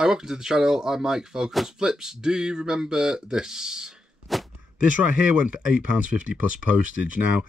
Hi, welcome to the channel. I'm Mike Focus Flips. Do you remember this? This right here went for £8.50 plus postage. Now,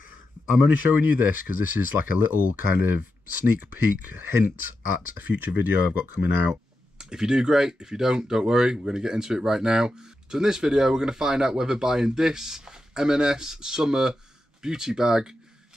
I'm only showing you this because this is like a little kind of sneak peek hint at a future video I've got coming out. If you do, great. If you don't, don't worry. We're going to get into it right now. So in this video, we're going to find out whether buying this M&S Summer Beauty Bag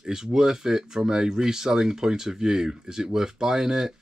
is worth it from a reselling point of view. Is it worth buying it?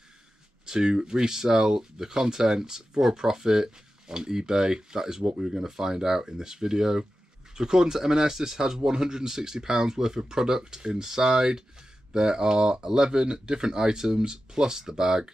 To resell the content for a profit on eBay. That is what we were going to find out in this video. So according to M&S, this has £160 worth of product inside. There are 11 different items plus the bag.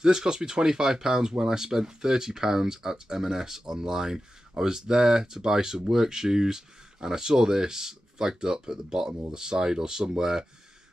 So this cost me £25 when I spent £30 at M&S online. I was there to buy some work shoes and I saw this flagged up at the bottom or the side or somewhere.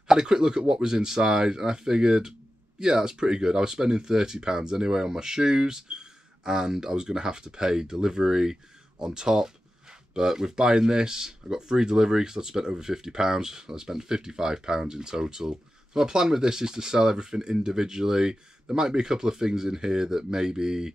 Had a quick look at what was inside and I figured yeah, that's pretty good. I was spending £30 anyway on my shoes and I was going to have to pay delivery on top. But with buying this, I got free delivery because I'd spent over £50. I spent £55 in total. So my plan with this is to sell everything individually. There might be a couple of things in here that maybe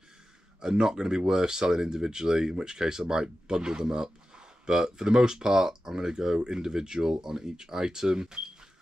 are not going to be worth selling individually, in which case I might bundle them up. But for the most part, I'm going to go individual on each item.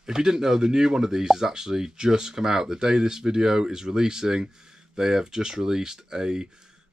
If you didn't know, the new one of these has actually just come out. The day this video is releasing, they have just released a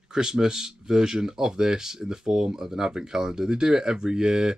Christmas version of this in the form of an advent calendar. They do it every year,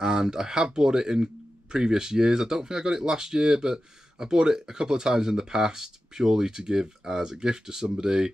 and I have bought it in previous years. I don't think I got it last year, but I bought it a couple of times in the past purely to give as a gift to somebody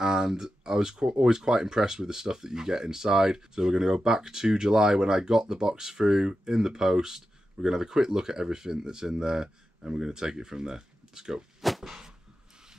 and I was qu always quite impressed with the stuff that you get inside. So we're going to go back to July when I got the box through in the post we're going to have a quick look at everything that's in there and we're going to take it from there. Let's go.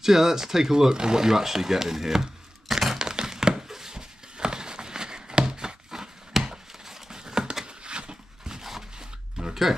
So yeah, let's take a look at what you actually get in here. Okay.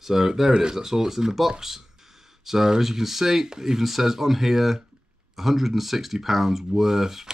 So there it is, that's all that's in the box. So as you can see, it even says on here, £160 worth.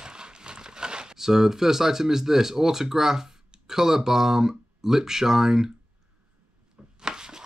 So the first item is this, Autograph Colour Balm Lip Shine.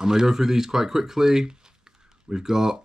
I'm going to go through these quite quickly. We've got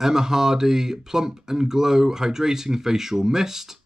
Emma Hardy Plump and Glow Hydrating Facial Mist.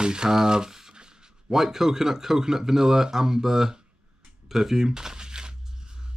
We have White Coconut Coconut Vanilla Amber Perfume.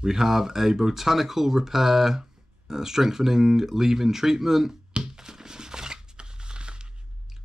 We have a Botanical Repair uh, Strengthening Leave-In Treatment.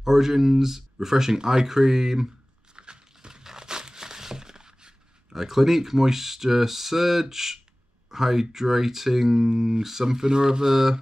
Origins Refreshing Eye Cream. A Clinique Moisture Surge Hydrating something or other.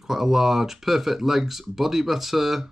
Quite a large Perfect Legs Body Butter.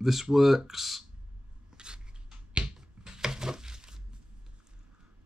This works.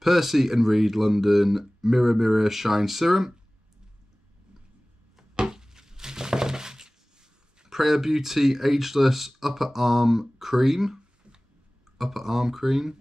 Percy and Reed London Mirror Mirror Shine Serum. Prai Beauty Ageless Upper Arm Cream upper arm cream.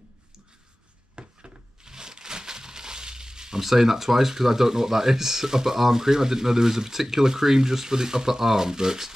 I'm saying that twice because I don't know what that is, upper arm cream. I didn't know there was a particular cream just for the upper arm, but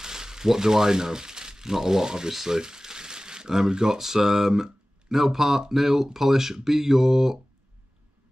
what do I know? Not a lot, obviously. And we've got some nail, part, nail polish, Be Your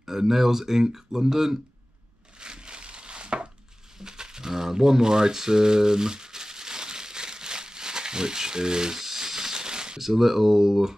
uh, Nails Inc London. And one more item, which is, it's a little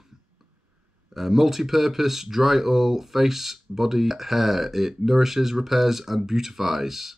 uh, multi-purpose dry oil face body hair. It nourishes repairs and beautifies.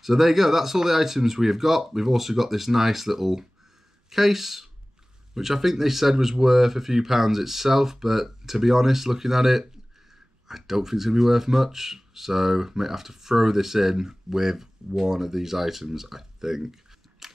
So there you go. That's all the items we have got. We've also got this nice little case which i think they said was worth a few pounds itself but to be honest looking at it i don't think it's gonna be worth much. So might have to throw this in with one of these items i think.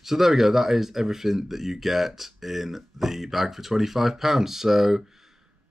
So there we go. That is everything that you get in the bag for 25 pounds. So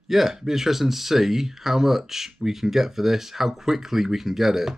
yeah, it'd be interesting to see how much we can get for this, how quickly we can get it.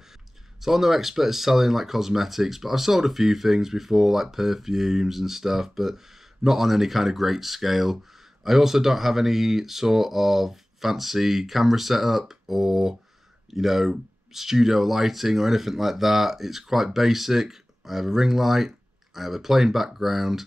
So I'm no expert at selling like cosmetics, but I've sold a few things before, like perfumes and stuff, but not on any kind of great scale. I also don't have any sort of fancy camera setup or, you know, studio lighting or anything like that. It's quite basic. I have a ring light, I have a plain background,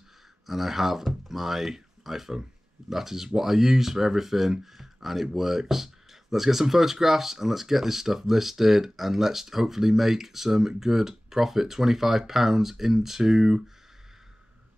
and I have my iPhone. That is what I use for everything and it works. let's get some photographs and let's get this stuff listed and let's hopefully make some good profit. £25 into,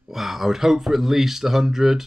wow, I would hope for at least 100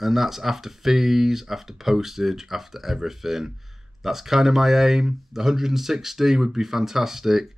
and that's after fees, after postage, after everything. That's kind of my aim. The 160 would be fantastic,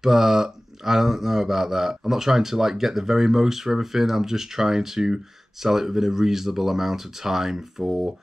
but I don't know about that. I'm not trying to like get the very most for everything. I'm just trying to sell it within a reasonable amount of time for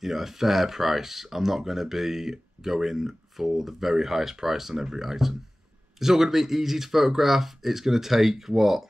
you know a fair price. I'm not going to be going for the very highest price on every item. It's all going to be easy to photograph. It's going to take what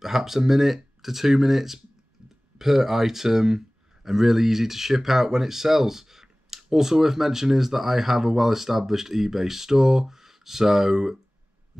perhaps a minute to two minutes per item and really easy to ship out when it sells. Also worth mentioning is that I have a well-established eBay store. So,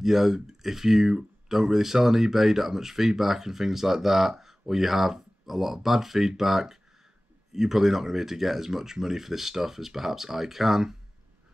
you know, if you don't really sell on eBay, don't have much feedback and things like that, or you have a lot of bad feedback, you're probably not going to be able to get as much money for this stuff as perhaps I can.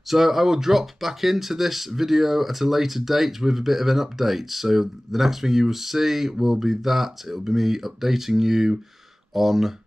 So I will drop back into this video at a later date with a bit of an update. So the next thing you will see will be that. It will be me updating you on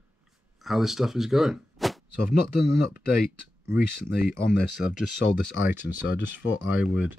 how this stuff is going. So I've not done an update recently on this. I've just sold this item. So I just thought I would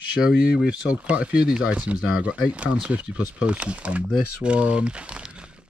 show you. We've sold quite a few of these items now. I've got £8.50 plus postage on this one,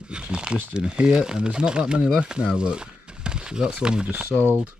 which is just in here. And there's not that many left now, look. So that's the one we just sold.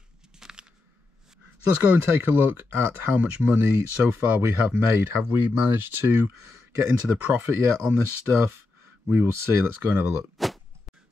So let's go and take a look at how much money so far we have made. Have we managed to get into the profit yet on this stuff? We will see. Let's go and have a look.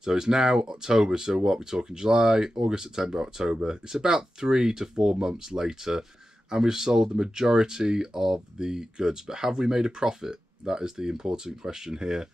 So it's now October. So what we're talking July, August, September, October. It's about three to four months later, and we've sold the majority of the goods. But have we made a profit? That is the important question here.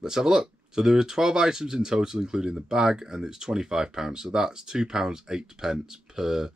Let's have a look. So there are 12 items in total, including the bag, and it's £25. So that's £2, 8 pence per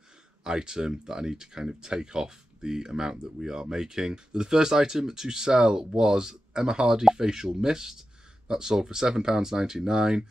item that I need to kind of take off the amount that we are making. So the first item to sell was Emma Hardy Facial Mist. That sold for £7.99.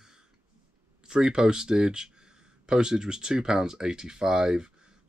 Free postage. Postage was £2.85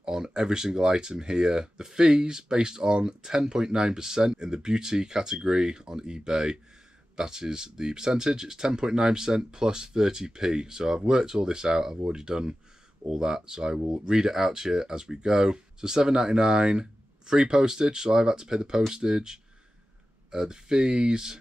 on every single item here. The fees based on 10.9% in the beauty category on eBay. That is the percentage. It's 10.9% plus 30p. So I've worked all this out. I've already done all that. So I will read it out to you as we go. So 7.99 free postage. So I've had to pay the postage. Uh, the fees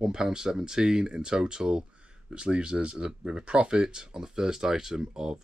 £1.17 in total, which leaves us with a profit on the first item of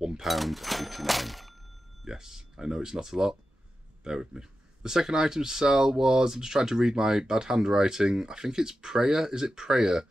£1.89. Yes, I know it's not a lot. Bear with me. The second item to sell was, I'm just trying to read my bad handwriting. I think it's Prayer. Is it Prayer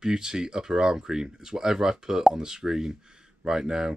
Beauty Upper Arm Cream? It's whatever I've put on the screen right now.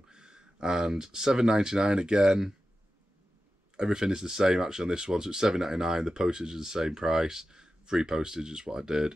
And 7.99 again. Everything is the same actually on this one. So it's 7.99. The postage is the same price free postage is what I did.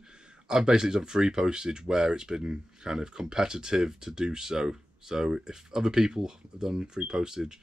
I've basically done free postage where it's been kind of competitive to do so. So if other people have done free postage,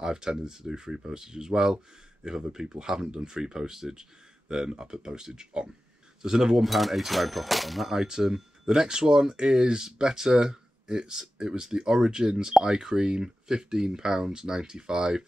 I've tended to do free postage as well. If other people haven't done free postage, then I put postage on. So it's another £1.89 profit on that item. The next one is better. It's It was the Origins Eye Cream, £15.95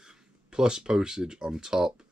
plus postage on top.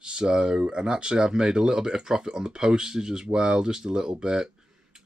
So, and actually I've made a little bit of profit on the postage as well, just a little bit.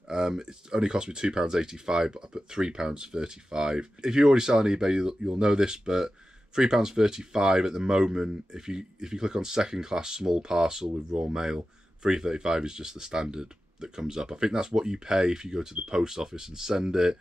Um, it's only cost me £2.85, but I put £3.35. If you already sell on eBay, you'll, you'll know this, but £3.35 at the moment, if you if you click on second class small parcel with Royal Mail, 3.35 is just the standard that comes up. I think that's what you pay if you go to the post office and send it.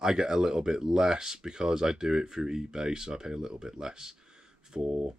I get a little bit less because I do it through eBay, so I pay a little bit less for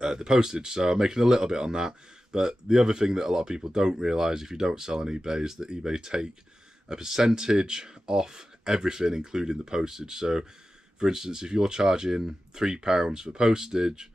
uh, the postage. So I'm making a little bit on that. But the other thing that a lot of people don't realise if you don't sell on eBay is that eBay take a percentage off everything, including the postage. So, for instance, if you're charging £3 for postage,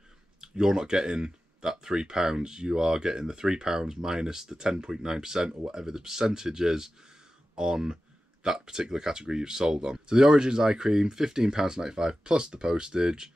you're not getting that £3. You are getting the £3 minus the 10.9% or whatever the percentage is on that particular category you've sold on. So the Origins eye cream, £15.95 plus the postage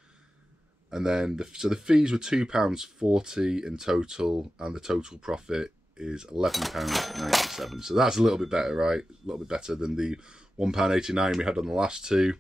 and then the, so the fees were two pounds forty in total, and the total profit is eleven pounds ninety seven. So that's a little bit better, right? A little bit better than the one pound eighty nine we had on the last two.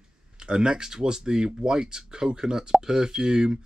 And next was the white coconut perfume.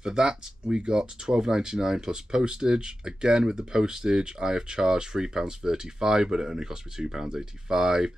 For that, we got twelve ninety nine plus postage. Again, with the postage, I have charged three pounds thirty five, but it only cost me two pounds eighty five.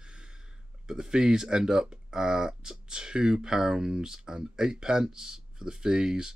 But the fees end up at two pounds and eight pence for the fees,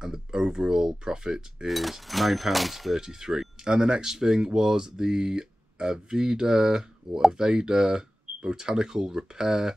and the overall profit is nine pounds thirty-three. And the next thing was the Avida or Aveda Botanical Repair.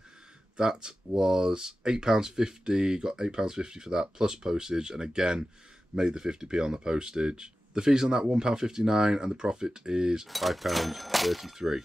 That was eight pounds fifty. Got eight pounds fifty for that plus postage, and again made the fifty p on the postage. The fees on that one pound fifty nine, and the profit is five pounds thirty three.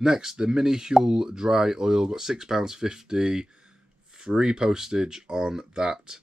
Next, the Mini Huel dry oil got six pounds fifty, free postage on that.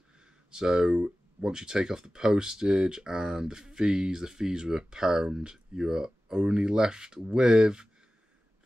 So once you take off the postage and the fees, the fees were a pound. You are only left with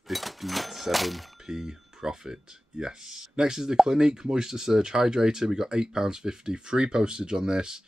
fifty-seven p profit. Yes. Next is the Clinique Moisture Surge Hydrator. We got eight pounds fifty, free postage on this.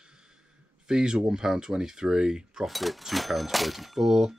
Fees were £1.23, profit £2.34.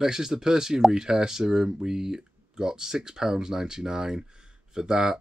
Next is the Percy and Reed Hair Serum. We got £6.99 for that.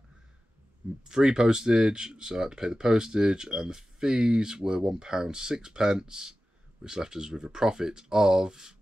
Free postage, so I had to pay the postage, and the fees were £1.06, pence, which left us with a profit of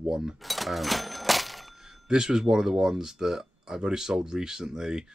£1. This was one of the ones that I've only sold recently,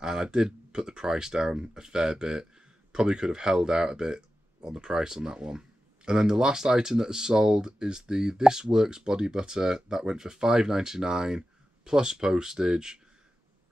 and I did put the price down a fair bit. Probably could have held out a bit on the price on that one. And then the last item that is sold is the This Works body butter. That went for five ninety nine plus postage,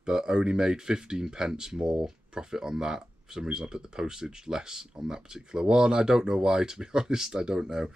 but only made 15 pence more profit on that. For some reason, I put the postage less on that particular one. I don't know why, to be honest. I don't know.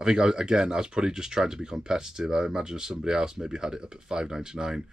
I think, I, again, I was probably just trying to be competitive. I imagine somebody else maybe had it up at five ninety nine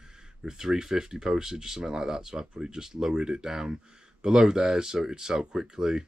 with 350 postage or something like that. So I've probably just lowered it down below theirs so it'd sell quickly.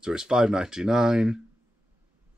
So it's five ninety nine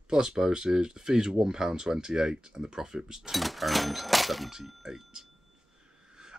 plus postage. The fees were one pound twenty eight, and the profit was two pounds seventy eight.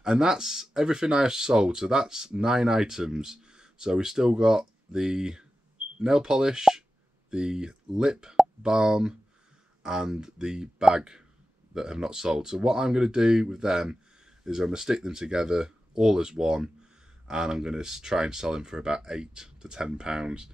And that's everything I have sold. So that's nine items. So we've still got the nail polish, the lip balm, and the bag that have not sold. So what I'm going to do with them is I'm going to stick them together all as one, and I'm going to try and sell them for about eight to ten pounds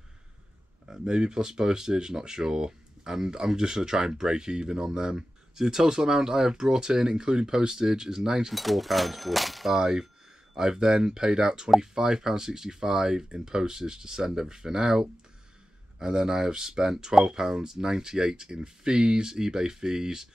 uh, maybe plus postage, not sure. And I'm just going to try and break even on them. So the total amount I have brought in, including postage, is £94.45. I've then paid out £25.65 in postage to send everything out. And then I have spent £12.98 in fees, eBay fees,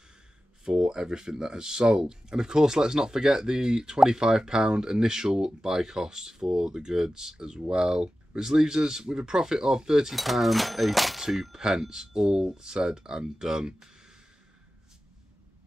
for everything that has sold. And of course, let's not forget the £25 initial buy cost for the goods as well which leaves us with a profit of £30.82, pence, all said and done.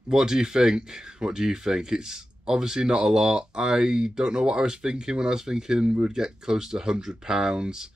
What do you think? What do you think? It's obviously not a lot. I don't know what I was thinking when I was thinking we would get close to £100.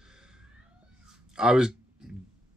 I was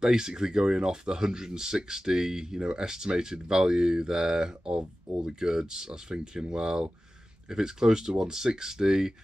basically going off the 160, you know, estimated value there of all the goods. I was thinking, well, if it's close to 160,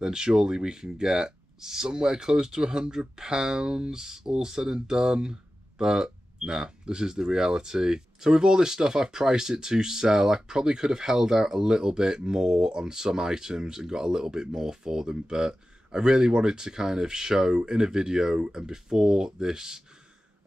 then surely we can get somewhere close to a hundred pounds all said and done. But no this is the reality. So with all this stuff i've priced it to sell. I probably could have held out a little bit more on some items and got a little bit more for them but i really wanted to kind of show in a video and before this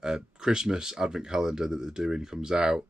uh, christmas advent calendar that they're doing comes out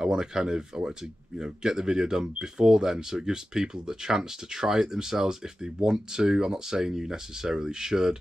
I want to kind of I wanted to you know get the video done before then so it gives people the chance to try it themselves if they want to. I'm not saying you necessarily should.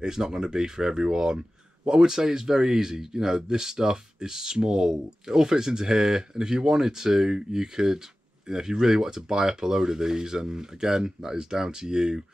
It's not going to be for everyone. What I would say is very easy. You know, this stuff is small. It all fits into here and if you wanted to, you could you know, if you really wanted to buy up a load of these and again, that is down to you.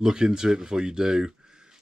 Look into it before you do.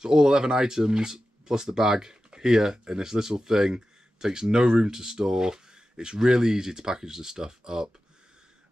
So all 11 items plus the bag here in this little thing takes no room to store it's really easy to package the stuff up.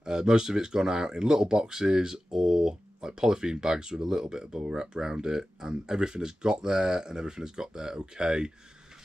Uh, most of it's gone out in little boxes or like polythene bags with a little bit of bubble wrap around it and everything has got there and everything has got there okay.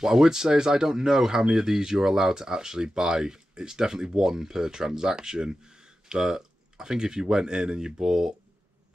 What I would say is I don't know how many of these you're allowed to actually buy. It's definitely one per transaction, but I think if you went in and you bought,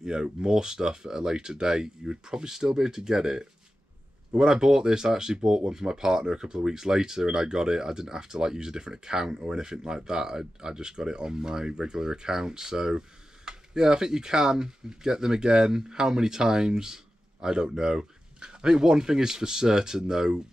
you know, more stuff at a later date, you would probably still be able to get it. But when I bought this, I actually bought one for my partner a couple of weeks later and I got it. I didn't have to like use a different account or anything like that. I, I just got it on my regular account. So yeah, I think you can get them again. How many times? I don't know. I think one thing is for certain though,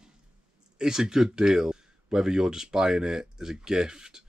it's a good deal. Whether you're just buying it as a gift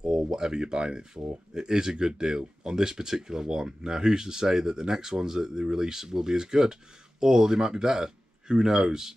or whatever you're buying it for. It is a good deal on this particular one. Now, who's to say that the next ones that they release will be as good, or they might be better? Who knows?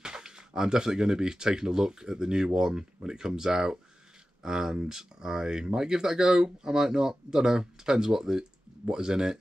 I'm definitely going to be taking a look at the new one when it comes out, and I might give that a go. I might not. Don't know. Depends what the what is in it.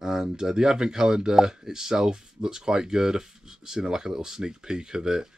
And uh, the advent calendar itself looks quite good. I've seen like a little sneak peek of it,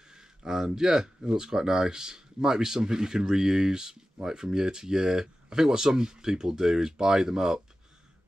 and yeah, it looks quite nice. It might be something you can reuse like from year to year. I think what some people do is buy them up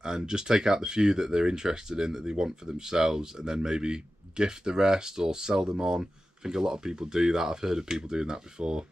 and just take out the few that they're interested in that they want for themselves, and then maybe gift the rest or sell them on. I think a lot of people do that. I've heard of people doing that before.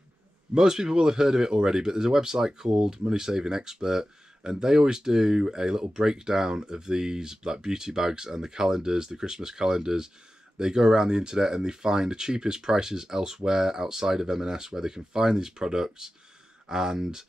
Most people will have heard of it already, but there's a website called Money Saving Expert, and they always do a little breakdown of these like beauty bags and the calendars, the Christmas calendars. They go around the internet and they find the cheapest prices elsewhere outside of M&S where they can find these products, and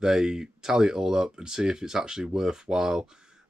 they tally it all up and see if it's actually worthwhile.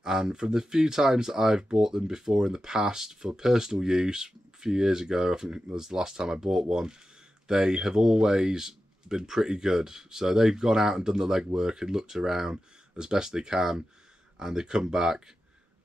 And from the few times I've bought them before in the past for personal use, a few years ago, I think it was the last time I bought one, they have always been pretty good. So they've gone out and done the legwork and looked around as best they can, and they come back,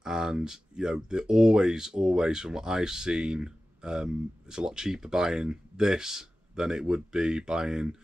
and you know they're always, always from what I've seen, um, it's a lot cheaper buying this than it would be buying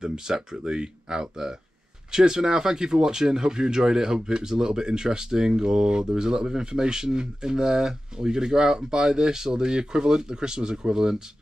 them separately out there. Cheers for now. Thank you for watching. Hope you enjoyed it. Hope it was a little bit interesting or there was a little bit of information in there. Or you're going to go out and buy this or the equivalent, the Christmas equivalent.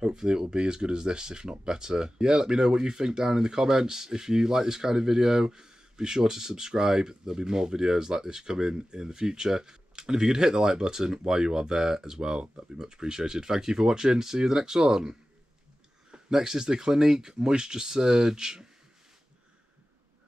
Hopefully it will be as good as this, if not better. Yeah, let me know what you think down in the comments. If you like this kind of video, be sure to subscribe. There'll be more videos like this coming in the future. And if you could hit the like button while you are there as well, that'd be much appreciated. Thank you for watching. See you in the next one. Next is the Clinique Moisture Surge.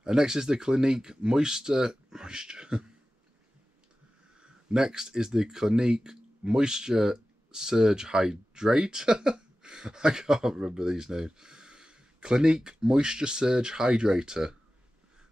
And next is the Clinique Moisture. Moisture. next is the Clinique Moisture Surge Hydrate. I can't remember these names. Clinique Moisture Surge Hydrator.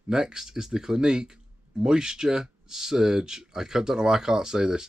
Next is the Clinique Moisture Surge. I don't know why I can't say this.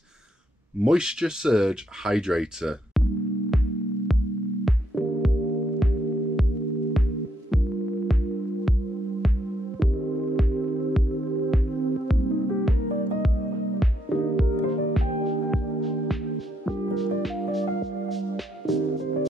Moisture Surge Hydrator.